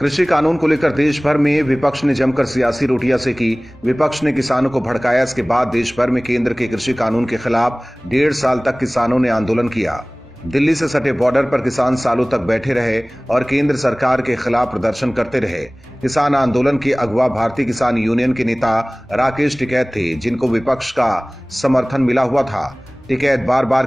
कृषि कानून को लेकर देश भर में विपक्ष ने जमकर सियासी रोटियाँ से की विपक्ष ने किसानों को भड़काया। इसके बाद देश भर में केंद्र के कृषि कानून के खिलाफ डेढ़ साल तक किसानों ने आंदोलन किया। दिल्ली से सटे बॉर्डर पर किसान सालों तक बैठे रहे और केंद्र सरकार के खिलाफ प्रदर्शन करते रहे। किसान आंदोलन के अगवा भारतीय किसान यूनियन के नेता राकेश टिकैत थे, जिनको विपक्ष का समर्थन मिला हुआ था। टिकैत बार बार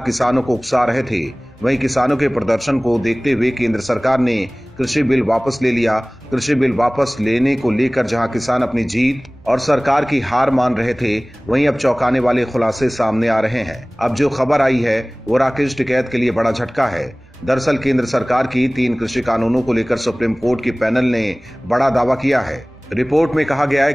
किसानों को उकसा रहे थे। वहीं किसानों के प्रदर्शन को देखते हुए केंद्र सरकार ने कृषि बिल वापस ले लिया। कृषि बिल वापस लेने को लेकर जहाँ किसान अपनी जीत और सरकार की हार मान रहे थे, वहीं अब चौंकाने वाले खुलासे सामने आ रहे हैं। अब जो खबर आई है, वो राकेश टिकैत के लिए बड़ा झटका है। दरअसल केंद्र सरकार की तीन कृषि कानूनों को लेकर सुप्रीम कोर्ट की पैनल ने बड़ा दावा किया है। रिपोर्ट में कहा गया है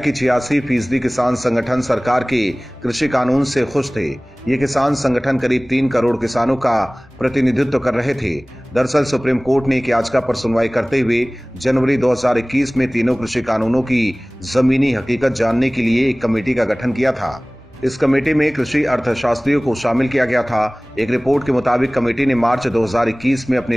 कि छियासी फ़ीसदी किसान संगठन सरकार के कृषि कानून से खुश थे। ये किसान संगठन करीब तीन करोड़ किसानों का प्रतिनिधित्व कर रहे थे। दरअसल सुप्रीम कोर्ट ने एक याचिका पर सुनवाई करते हुए जनवरी 2021 में तीनों कृषि कानूनों की जमीनी हकीकत जानने के लिए एक कमेटी का गठन किया था। इस कमेटी में कृषि अर्थशास्त्रियों को शामिल किया गया था। एक रिपोर्ट के मुताबिक कमेटी ने मार्च 2021 में अपनी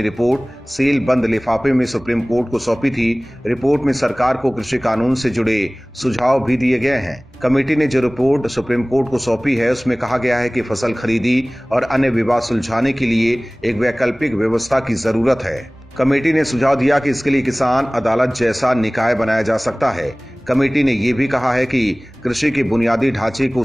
रिपोर्ट सील बंद लिफाफे में सुप्रीम कोर्ट को सौंपी थी। रिपोर्ट में सरकार को कृषि कानून से जुड़े सुझाव भी दिए गए हैं। कमेटी ने जो रिपोर्ट सुप्रीम कोर्ट को सौंपी है, उसमें कहा गया है कि फ़सल खरीदी और अन्य विवाद सुलझाने के लिए एक वैकल्पिक व्यवस्था की ज़रूरत है। कमेटी ने सुझाव दिया कि इसके लिए किसान अदालत जैसा निकाय बनाया जा सकता है। कमेटी ने यह भी कहा है कि कृषि के बुनियादी ढांचे को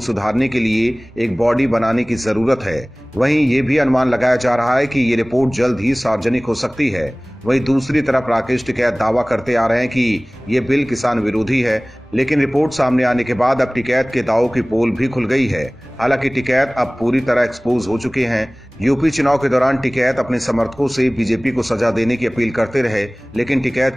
सुधारने के लिए एक बॉडी बनाने की ज़रूरत है। वहीं ये भी अनुमान लगाया जा रहा है कि ये रिपोर्ट जल्द ही सार्वजनिक हो सकती है। वहीं दूसरी तरफ़ राकेश टिकैत दावा करते आ रहे हैं कि ये बिल किसान विरोधी है, लेकिन रिपोर्ट सामने आने के बाद अब टिकैत के दावों की पोल भी खुल गई है। हालाँकि टिकैत अब पूरी तरह एक्सपोज हो चुके हैं। यूपी चुनाव के दौरान टिकैत अपने समर्थकों से बीजेपी को सजा देने की अपील करते रहे, लेकिन टिकैत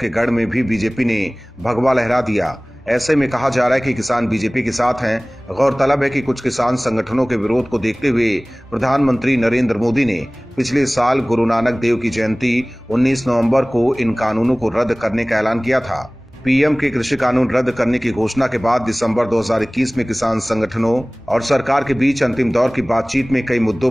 के गढ़ में भी बीजेपी ने भगवा लहरा दिया। ऐसे में कहा जा रहा है कि किसान बीजेपी के साथ हैं। गौरतलब है कि कुछ किसान संगठनों के विरोध को देखते हुए प्रधानमंत्री नरेंद्र मोदी ने पिछले साल गुरु नानक देव की जयंती 19 नवंबर को इन कानूनों को रद्द करने का ऐलान किया था। पीएम के कृषि कानून रद्द करने की घोषणा के बाद दिसंबर 2021 में किसान संगठनों और सरकार के बीच अंतिम दौर की बातचीत में कई मुद्दों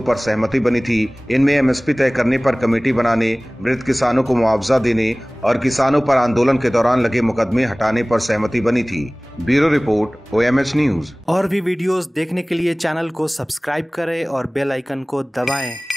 पर सहमति बनी थी। इनमें एमएसपी तय करने पर कमेटी बनाने, मृत किसानों को मुआवजा देने और किसानों पर आंदोलन के दौरान लगे मुकदमे हटाने पर सहमति बनी थी। Bureau report, OMH news. और भी वीडियो देखने के लिए चैनल को सब्सक्राइब करें और बेल आइकन को दबाए।